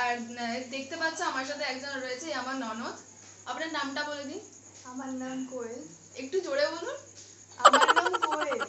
আর দেখতে পাচ্ছ আমার সাথে একজন রয়েছে আমার ননদ। আপনার নামটা বলে দিন। আমার নাম কোয়েল। একটু জোরে বলুন। আমার নাম কোয়েল।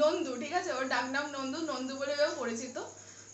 নন্দু ঠিক আছে? ওর ডাক নাম নন্দু নন্দু বলে পরিচিত।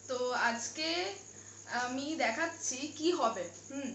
তো আজকে আমি দেখাচ্ছি কি হবে হুম?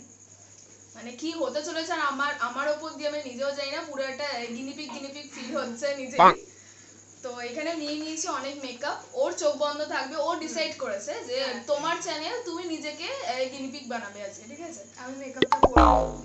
মানে কি হতে চলেছে আর আমার আমার ওপর দিয়ে আমি নিজেও জানি না পুরো একটা গিনিপিক গিনিপিক ফিল হচ্ছে নিজে তো এখানে নিয়ে নিয়েছি অনেক মেকআপ ওর চোখ বন্ধ থাকবে ও ডিসাইড করেছে যে হ্যাঁ। তোমার চ্যানেল তুমি নিজেকে গিনিপিক বানাবে আজকে ঠিক আছে? আমি মেকআপটা করব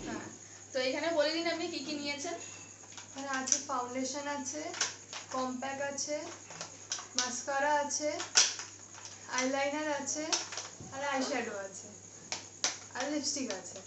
হ্যাঁ। তো এখানে বলে দিন আপনি কি কি নিয়েছেন? এখানে আছে ফাউন্ডেশন আছে কম্প্যাক্ট আছে মাস্কারা আছে আইলাইনার আছে আর আইশ্যাডো আছে। আর লিপস্টিক আছে।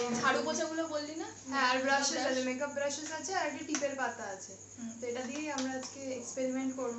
এই ঝাড়ু পোছাগুলো বললি না? হ্যাঁ আর ব্রাশেস আছে মেকআপ ব্রাশেস আছে আর একটা টিপের পাতা আছে। তো এটা দিয়েই আমরা আজকে এক্সপেরিমেন্ট করব।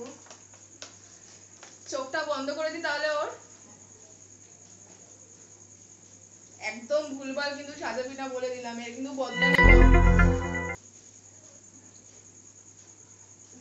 চোখটা বন্ধ করে দি তাহলে ওর। একদম ভুলভাল কিন্তু সাজাবি না বলে দিলাম এর কিন্তু বদলা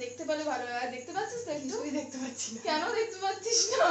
দেখতে পেলে ভালো হয়। আর দেখতে পাচ্ছিস একটু কিছুই দেখতে পাচ্ছি না। কেন দেখতে পাচ্ছিস না?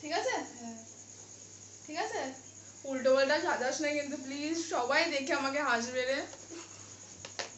ঠিক আছে? হ্যাঁ। ঠিক আছে? উল্টো পাল্টা সাজাস না কিন্তু প্লিজ সবাই দেখে আমাকে হাসবে রে।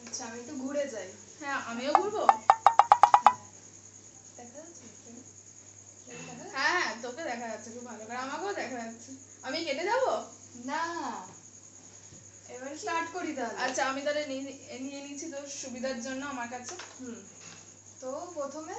আচ্ছা আমি একটু ঘুরে যাই। হ্যাঁ আমিও ঘুরবো। দেখা যাচ্ছে হ্যাঁ হ্যাঁ তোকে দেখা যাচ্ছে খুব ভালো। করে আমাকেও দেখা যাচ্ছে। আমি কেটে যাব? না। এবার স্টার্ট করি তাহলে। আচ্ছা আমি তাহলে নিয়ে- নিয়ে নিচ্ছি তোর সুবিধার জন্য আমার কাছে। হুম। তো প্রথমে?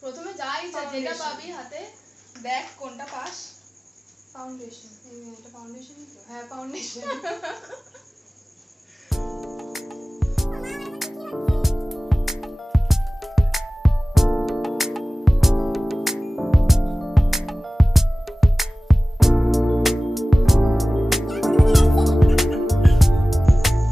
প্রথমে যা ইচ্ছা যেটা পাবি হাতে দেখ কোনটা পাস। ফাউন্ডেশন এই এটা ফাউন্ডেশনই তো হ্যাঁ ফাউন্ডেশন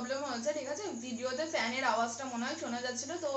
প্রবলেম হয়েছে ঠিক আছে? ভিডিওতে ফ্যানের আওয়াজটা মনে হয় শোনা যাচ্ছিল তো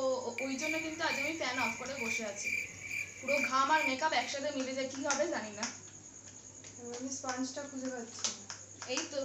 ওই জন্য কিন্তু আজ আমি ফ্যান অফ করে বসে আছি। পুরো ঘাম আর মেকআপ একসাথে মিলে যায় কি হবে জানি না। আমি স্পঞ্জটা খুঁজে পাচ্ছি এই তো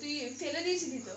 তুই ফেলে দিয়েছিলি তো?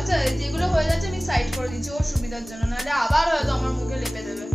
আচ্ছা যেগুলো হয়ে যাচ্ছে আমি সাইড করে দিচ্ছি, ওর সুবিধার জন্য। নাহলে আবার হয়তো আমার মুখে লেপে দেবে।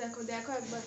দেখো দেখো একবার।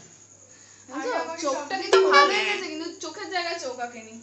বুঝছ? চোখটা কিন্তু ভালো গেছে কিন্তু চোখের জায়গায় চোখ আঁকেনি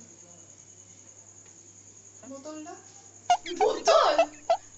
বোতলটা? বোতল?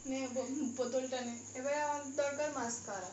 নে বোতলটা নে। এবারে আমার দরকার মাস্কারা।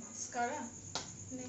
মাস্কারা? নে।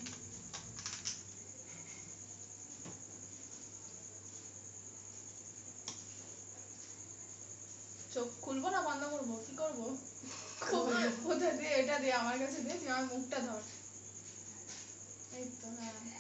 চোখ খুলবো না বন্ধ করব? কি করব? কোথায়? দে এটা দে আমার কাছে দে তুই আমার মুখটা ধর। এই তো হ্যাঁ।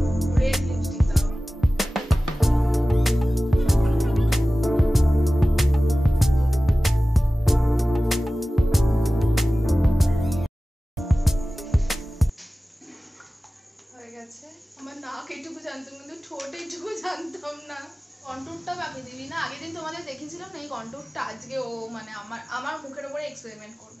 আছে আমার নাক এটুকু জানতাম, কিন্তু ঠোঁট এটুকু জানতাম না। কন্টুরটা বাকি দিবি না? আগের দিন তোমাদের দেখেছিলাম না এই কন্ট্রোলটা? আজকে ও মানে আমার আমার মুখের ওপরে এক্সপেরিমেন্ট করবে।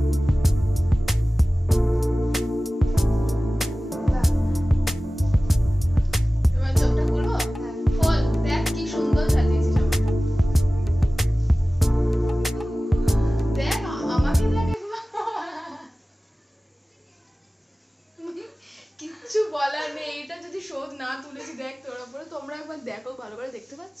কিচ্ছু বলার নেই। এটা যদি শোধ না তুলেছি দেখ তোর উপরে তোমরা একবার দেখো ভালো করে দেখতে পাচ্ছ?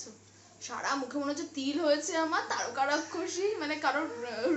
সারা মুখে মনে হচ্ছে তিল হয়েছে আমার তারকা রাক্ষসী। মানে কারোর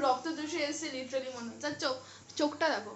রক্ত চুষে এসেছে লিটারালি মনে হচ্ছে। আর চোখ চোখটা দেখো।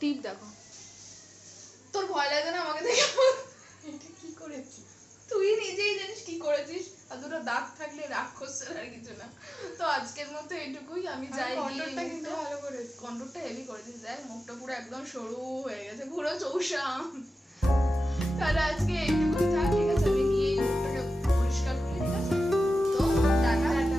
টিপ দেখো। তোর ভয় লাগে না আমাকে দেখে? এটা কি করেছি তুই নিজেই জানিস কি করেছিস? আর দুটো দাগ থাকলে রাক্ষসের আর কিছু না। তো আজকের মতো এটুকুই আমি যাই কন্ট্রোলটা কিন্তু ভালো করে কন্ট্রোলটা হেভি করে দিয়েছি দেখ মুখটা পুরো একদম সরু হয়ে গেছে পুরো চৌষা তাহলে আজকে এইটুকুই থাক ঠিক আছে আমি গিয়েই